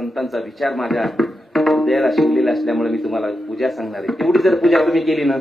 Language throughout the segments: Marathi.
संतांचा विचार माझ्या हृदयाला शिवलेला असल्यामुळे मी तुम्हाला पूजा सांगणार आहे. तेवढी जर पूजा तुम्ही केली ना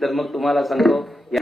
तर मग तुम्हाला सांगतो या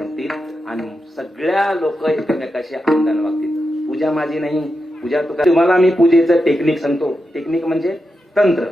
आणि सगळ्या लोक एकमेकाशी आनंदाने वागतील. पूजा माझी नाही पूजा तुका तुम्हाला मी पूजेचं टेक्निक सांगतो. टेक्निक म्हणजे तंत्र.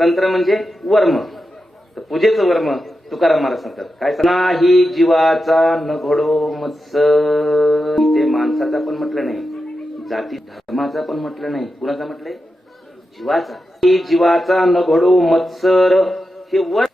तंत्र म्हणजे वर्म. तर पूजेचं वर्म तुकाराम महाराज सांगतात. काय नाही जीवाचा न घोडो मत्स. ते माणसाचा पण म्हटलं नाही जाती धर्माचा पण म्हटलं नाही. कुणाचा म्हटलंय? जीवाचा. जीवाचा न घडो मत्सर हे वर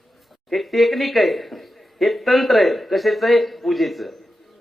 हे टेक्निक आहे. हे तंत्र आहे. कशाच आहे? पूजेचं.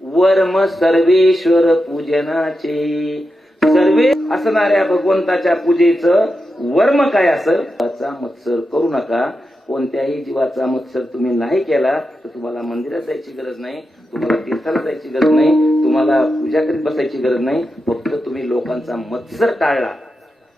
वर्म सर्वेश्वर पूजनाचे. सर्वे असणाऱ्या भगवंताच्या पूजेचं वर्म काय असेल जीवाचा मत्सर करू नका. कोणत्याही जीवाचा मत्सर तुम्ही नाही केला तर तुम्हाला मंदिरात जायची गरज नाही तुम्हाला तीर्थाला जायची गरज नाही तुम्हाला पूजा करीत बसायची गरज नाही. फक्त तुम्ही लोकांचा मत्सर टाळला.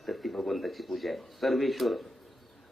तर ती भगवंताची पूजा आहे. सर्वेश्वर.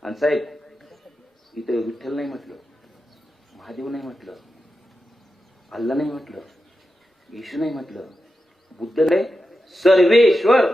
आणि साहेब इथं विठ्ठल नाही म्हटलं. महादेव नाही म्हटलं. अल्ला नाही म्हटलं. येशू नाही म्हटलं. बुद्ध नाही. सर्वेश्वर.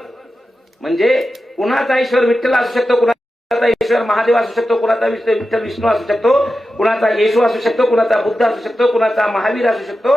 म्हणजे कुणाचा ईश्वर विठ्ठल असू शकतो कुणाचा ईश्वर महादेव असू शकतो कुणाचा विठ्ठल विष्णू असू शकतो कुणाचा येशू असू शकतो कुणाचा बुद्ध असू शकतो कुणाचा महावीर असू शकतो.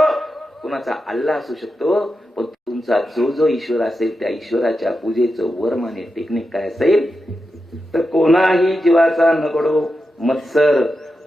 कुणाचा अल्ला असू शकतो पण तुमचा जो जो ईश्वर असेल त्या ईश्वराच्या पूजेचं वर्म आणि टेक्निक काय असेल तर कोणाही जीवाचा नगडो मत्सर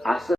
असं